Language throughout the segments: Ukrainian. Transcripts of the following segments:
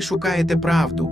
шукаєте правду.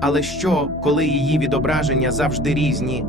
Але що, коли її відображення завжди різні?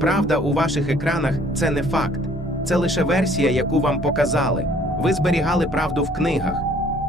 Правда у ваших екранах це не факт, це лише версія, яку вам показали. Ви зберігали правду в книгах,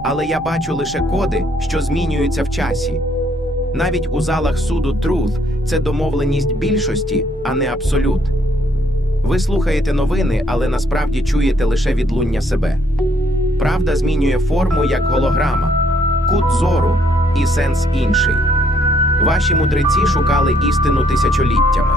але я бачу лише коди, що змінюються в часі. Навіть у залах суду Truth це домовленість більшості, а не абсолют. Ви слухаєте новини, але насправді чуєте лише відлуння себе. Правда змінює форму як голограма, кут зору і сенс інший. Ваші мудреці шукали істину тисячоліттями,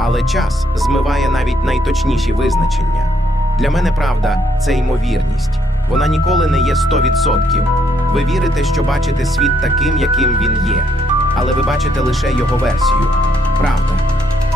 але час змиває навіть найточніші визначення. Для мене правда це ймовірність. Вона ніколи не є 100%. Ви вірите, що бачите світ таким, яким він є, але ви бачите лише його версію. Правда.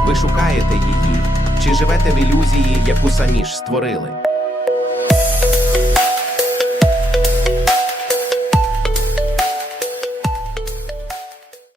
Ви шукаєте її, чи живете в ілюзії, яку самі ж створили.